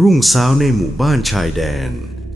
รุ่งเช้าในหมู่บ้านชายแดน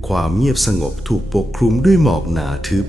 ความเงียบสงบถูกปกคลุมด้วยหมอกหนาทึบ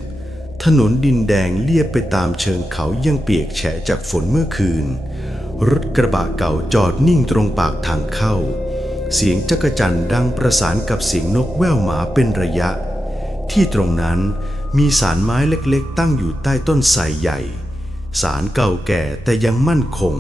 ถนนดินแดงเลียบไปตามเชิงเขายังเปียกแฉะจากฝนเมื่อคืน รถกระบะเก่าจอดนิ่งตรงปากทางเข้า เสียงจักจั่นดังประสานกับเสียงนกแว่วหมาเป็นระยะ ที่ตรงนั้นมีสารไม้เล็กๆ ตั้งอยู่ใต้ต้นไทรใหญ่ สารเก่าแก่แต่ยังมั่นคง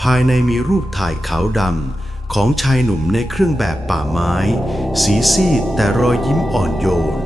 ภายในมีรูปถ่ายขาวดำ ของชายหนุ่มในเครื่องแบบป่าไม้ สีซีดแต่รอยยิ้มอ่อนโยน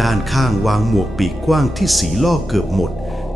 ด้านข้างวางหมวกปีกกว้างที่สีลอกเกือบหมด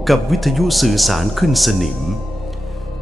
กับวิทยุสื่อสารขึ้นสนิม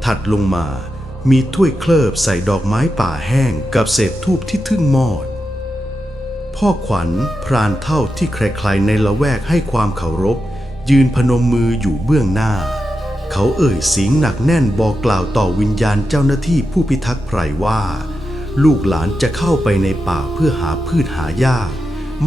ถัดลงมามีถ้วยเคลิบใส่ดอกไม้ป่าแห้งกับเศษทูบที่ทึ่งมอด พ่อขวัญพรานเท่าที่ใครๆในละแวกให้ความเคารพ ยืนพนมมืออยู่เบื้องหน้า เขาเอ่ยเสียงหนักแน่นบอกกล่าวต่อวิญญาณเจ้าหน้าที่ผู้พิทักษ์ไพรว่า ลูกหลานจะเข้าไปในป่าเพื่อหาพืชหายาก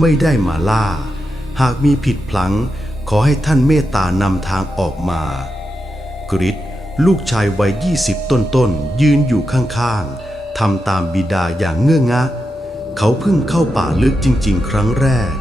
ไม่ได้มาล่า หากมีผิดพลั้ง ขอให้ท่านเมตตานำทางออกมา กริชลูกชายวัยยี่สิบต้นๆ ยืนอยู่ข้างๆทำตามบิดาอย่างเงื่องะ เขาเพิ่งเข้าป่าลึกจริง ๆ ครั้งแรก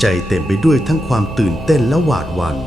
ใจเต็มไปด้วยทั้งความตื่นเต้นและหวาดหวัน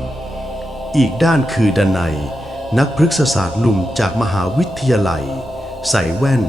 อีกด้านคือดนัย นักพฤกษศาสตร์หนุ่มจากมหาวิทยาลัย ใส่แว่น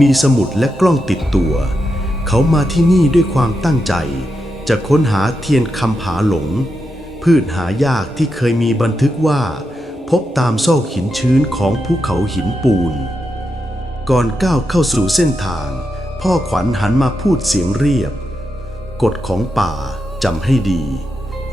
มีสมุดและกล้องติดตัว เขามาที่นี่ด้วยความตั้งใจ จะค้นหาเทียนคำผาหลง พืชหายากที่เคยมีบันทึกว่า พบตามซอกหินชื้นของภูเขาหินปูน ก่อนก้าวเข้าสู่เส้นทาง พ่อขวัญหันมาพูดเสียงเรียบ กฎของป่าจำให้ดี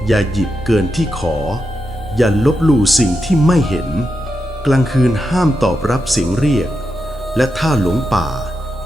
อย่าหยิบเกินที่ขอ อย่าลบหลู่สิ่งที่ไม่เห็น กลางคืนห้ามตอบรับเสียงเรียก และถ้าหลงป่า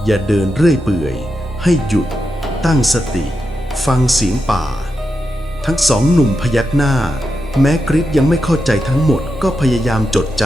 อย่าเดินเรื่อยเปื่อย ให้หยุด ตั้งสติ ฟังเสียงป่า ทั้งสองหนุ่มพยักหน้า แม้กริชยังไม่เข้าใจทั้งหมดก็พยายามจดจ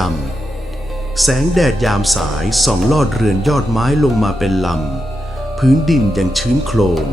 ำแสงแดดยามสายส่องลอดเรือนยอดไม้ลงมาเป็นลำพื้นดินยังชื้นโคลน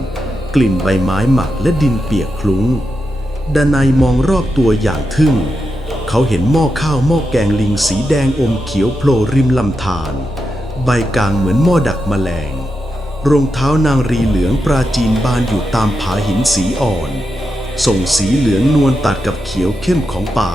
กลิ่นใบไม้หมักและดินเปียกคลุ้ง ดานายมองรอบตัวอย่างทึ่ง เขาเห็นหม้อข้าวหม้อแกงลิงสีแดงอมเขียวโผล่ริมลำธารใบกลางเหมือนหม้อดักแมลง รองเท้านางรีเหลืองปราจีนบานอยู่ตามผาหินสีอ่อน ส่งสีเหลืองนวลตัดกับเขียวเข้มของป่า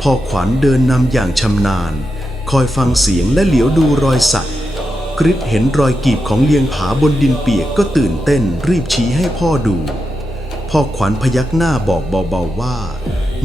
พอขวัญเดินนำอย่างชำนาญ คอยฟังเสียงและเหลียวดูรอยสัตว์กริชเห็นรอยกีบของเลียงผาบนดินเปียกก็ตื่นเต้นรีบชี้ให้พ่อดู พ่อขวัญพยักหน้าบอกเบาๆว่า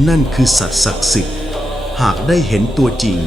นั่นคือสัตว์ศักดิ์สิทธิ์ หากได้เห็นตัวจริง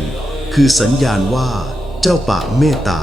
คือสัญญาณว่าเจ้าป่าเมตตา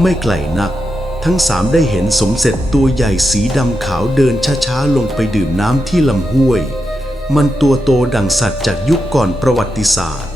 ไม่ไกลนัก ทั้งสามได้เห็นสมเสร็จตัวใหญ่สีดำขาวเดินช้าๆลงไปดื่มน้ำที่ลำห้วย มันตัวโตดังสัตว์จากยุคก่อนประวัติศาสตร์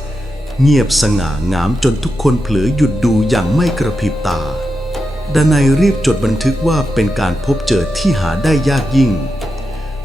เงียบสง่างามจนทุกคนเผลอหยุดดูอย่างไม่กระพริบตาดานายรีบจดบันทึกว่าเป็นการพบเจอที่หาได้ยากยิ่ง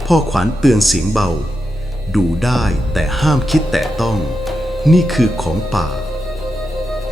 พ่อขวัญเตือนเสียงเบา ดูได้แต่ห้ามคิดแต่ต้อง นี่คือของป่า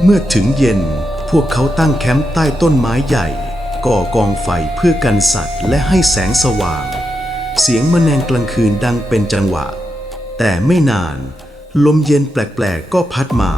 เมื่อถึงเย็นพวกเขาตั้งแคมป์ใต้ต้นไม้ใหญ่ ก่อกองไฟเพื่อกันสัตว์และให้แสงสว่าง เสียงมแมลงกลางคืนดังเป็นจังหวะ แต่ไม่นาน ลมเย็นแปลกๆก็พัดมา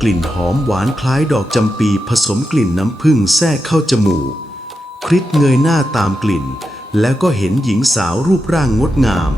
กลิ่นหอมหวานคล้ายดอกจำปีผสมกลิ่นน้ำผึ้งแทรกเข้าจมูกคริสเงยหน้าตามกลิ่น แล้วก็เห็นหญิงสาวรูปร่างงดงาม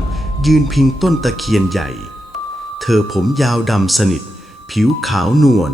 ยืนพิงต้นตะเคียนใหญ่ เธอผมยาวดำสนิท ผิวขาวนวล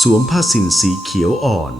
สวมผ้าสินสีเขียวอ่อน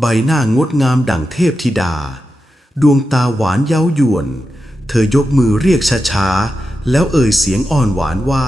ใบหน้างดงามดั่งเทพธิดา ดวงตาหวานเย้ายวน เธอยกมือเรียกช้าๆ แล้วเอ่ยเสียงอ่อนหวานว่า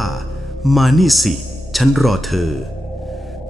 มานี่สิ ฉันรอเธอ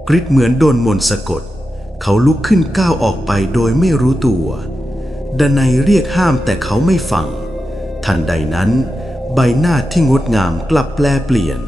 กริดเหมือนโดนมนต์สะกด เขาลุกขึ้นก้าวออกไปโดยไม่รู้ตัว ดนัยเรียกห้ามแต่เขาไม่ฟัง ทันใดนั้น ใบหน้าที่งดงามกลับแปลเปลี่ยน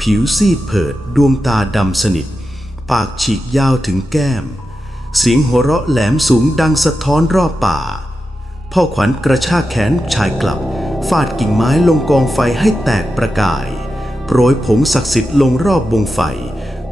ผิวซีดเผิดดวงตาดำสนิท ปากฉีกยาวถึงแก้ม เสียงหัวเราะแหลมสูงดังสะท้อนรอบป่า พ่อขวัญกระชากแขนชายกลับ ฟาดกิ่งไม้ลงกองไฟให้แตกประกาย โปรยผงศักดิ์สิทธิ์ลงรอบวงไฟ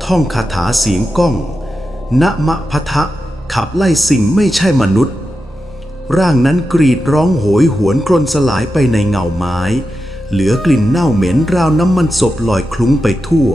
ท่องคาถาเสียงก้องนมะพะทะขับไล่สิ่งไม่ใช่มนุษย์ ร่างนั้นกรีดร้องโหยหวนกลนสลายไปในเงาไม้ เหลือกลิ่นเน่าเหม็นราวน้ำมันศพลอยคลุ้งไปทั่ว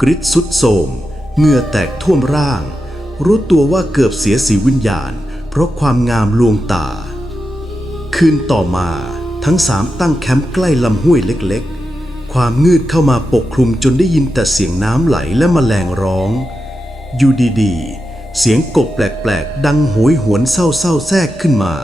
กริดสุดโสมเหงื่อแตกท่วมร่าง รู้ตัวว่าเกือบเสียสีวิญญาณ เพราะความงามลวงตา คืนต่อมาทั้งสามตั้งแคมป์ใกล้ลำห้วยเล็กๆ ความมืดเข้ามาปกคลุมจนได้ยินแต่เสียงน้ำไหลและแมลงร้อง อยู่ดีๆ เสียงกบแปลกๆ ดังโหยหวนเศร้าๆแทรกขึ้นมา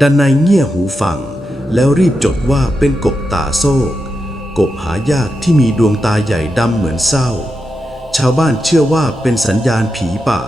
ดันในเงี่ยหูฟัง แล้วรีบจดว่าเป็นกบตาโซก กบหายากที่มีดวงตาใหญ่ดำเหมือนเศร้า ชาวบ้านเชื่อว่าเป็นสัญญาณผีป่า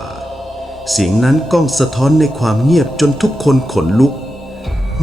เสียงนั้นก้องสะท้อนในความเงียบจนทุกคนขนลุก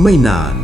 ไม่นาน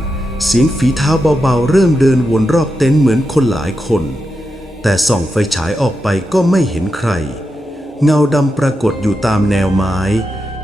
เสียงฝีเท้าเบาๆ เริ่มเดินวนรอบเต็นท์เหมือนคนหลายคน แต่ส่องไฟฉายออกไปก็ไม่เห็นใคร เงาดำปรากฏอยู่ตามแนวไม้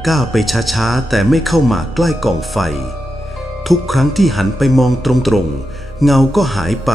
ก้าวไปช้าๆ แต่ไม่เข้ามาใกล้กองไฟ ทุกครั้งที่หันไปมองตรงๆ เงาก็หายไป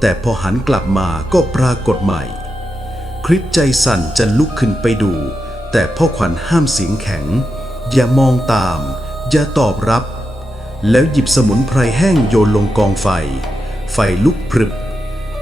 แต่พอหันกลับมาก็ปรากฏใหม่ คริสใจสั่นจะลุกขึ้นไปดู แต่พ่อขวัญห้ามเสียงแข็ง อย่ามองตาม อย่าตอบรับ แล้วหยิบสมุนไพรแห้งโยนลงกองไฟ ไฟลุกพรึบ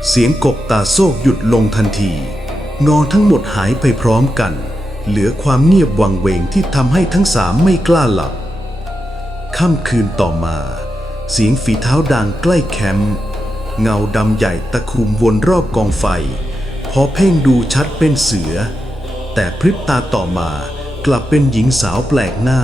เสียงกบตาโซกหยุดลงทันที นอนทั้งหมดหายไปพร้อมกัน เหลือความเงียบวังเวงที่ทำให้ทั้งสามไม่กล้าหลับ ค่ำคืนต่อมา เสียงฝีเท้าดังใกล้แคมป์เงาดำใหญ่ตะคุมวนรอบกองไฟ พอเพ่งดูชัดเป็นเสือ แต่พริบตาต่อมากลับเป็นหญิงสาวแปลกหน้า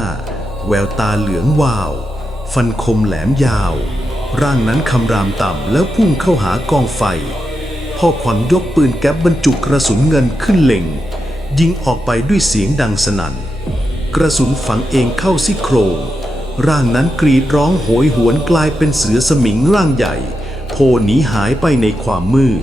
แววตาเหลืองวาว ฟันคมแหลมยาว ร่างนั้นคำรามต่ำแล้วพุ่งเข้าหากองไฟ พ่อขวัญยกปืนแก๊ปบรรจุกระสุนเงินขึ้นเล็ง ยิงออกไปด้วยเสียงดังสนั่น กระสุนฝังเองเข้าซี่โครง ร่างนั้นกรีดร้องโหยหวนกลายเป็นเสือสมิงร่างใหญ่ โผล่หนีหายไปในความมืด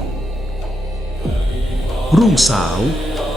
รุ่งสาว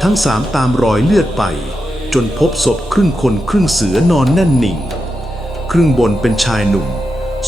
ทั้งสามตามรอยเลือดไป จนพบศพครึ่งคนครึ่งเสือนอนแน่นหนิ่ง ครึ่งบนเป็นชายหนุ่ม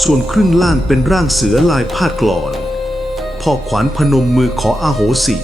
ส่วนครึ่งล่างเป็นร่างเสือลายพาดกลอน พ่อขวัญพนมมือขออาโหสิ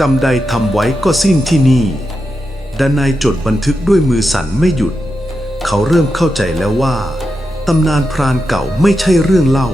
กรรมใดทำไว้ก็สิ้นที่นี่ดานายจดบันทึกด้วยมือสั่นไม่หยุด เขาเริ่มเข้าใจแล้วว่าตำนานพรานเก่าไม่ใช่เรื่องเล่า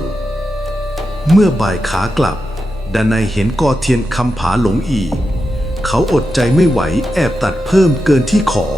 เมื่อบ่ายขากลับดานายเห็นกอเทียนคำผาหลงอีก เขาอดใจไม่ไหวแอบตัดเพิ่มเกินที่ขอ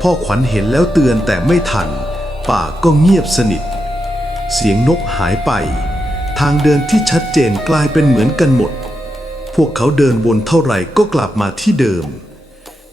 พ่อขวัญเห็นแล้วเตือนแต่ไม่ทัน ป่าก็เงียบสนิท เสียงนกหายไปางเดินที่ชัดเจนกลายเป็นเหมือนกันหมด พวกเขาเดินวนเท่าไหร่ก็กลับมาที่เดิม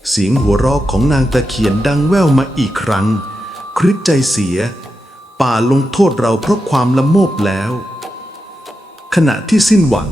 เสียงหัวเราะของนางตะเคียนดังแว่วมาอีกครั้ง คริสใจเสีย ป่าลงโทษเราเพราะความละโมบแล้ว ขณะที่สิ้นหวัง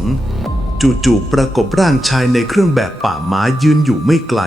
จู่ๆปรากฏร่างชายในเครื่องแบบป่าไม้ยืนอยู่ไม่ไกล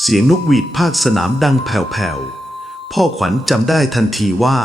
เสียงนกหวีดภาคสนามดังแผ่วๆพ่อขวัญจำได้ทันทีว่า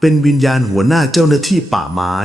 เป็นวิญญาณหัวหน้าเจ้าหน้าที่ป่าไม้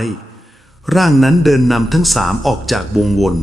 ร่างนั้นเดินนำทั้งสามออกจากวงวน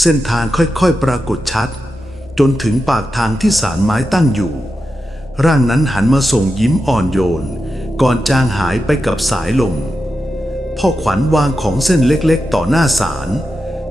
เส้นทางค่อยๆปรากฏชัด จนถึงปากทางที่สารไม้ตั้งอยู่ ร่างนั้นหันมาส่งยิ้มอ่อนโยน ก่อนจางหายไปกับสายลม พ่อขวัญวางของเส้นเล็กๆ ต่อหน้าศาล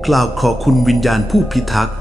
กล่าวขอคุณวิญญาณผู้พิทักษ์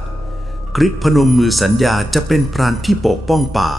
กริชพนมมือสัญญาจะเป็นพรานที่ปกป้องป่า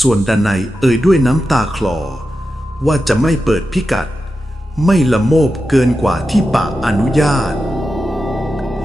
ส่วนดานในยเอ่ยด้วยน้ำตาคลอ ว่าจะไม่เปิดพิกัด ไม่ละโมบเกินกว่าที่ป่าอนุญาต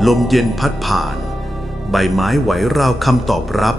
ลมเย็นพัดผ่าน ใบไม้ไหวราวคำตอบรับ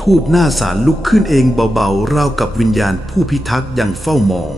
ทูบหน้าศาลลุกขึ้นเองเบาๆราวกับวิญญาณผู้พิทักษ์ยังเฝ้ามอง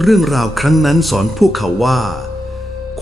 เรื่องราวครั้งนั้นสอนพวกเขาว่า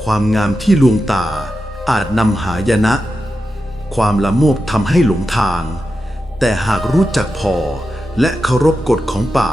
ความงามที่ลวงตาอาจนำหายนะ ความละโมบทำให้หลงทาง แต่หากรู้จักพอและเคารพกฎของป่า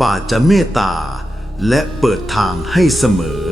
ป่าจะเมตตา และเปิดทางให้เสมอ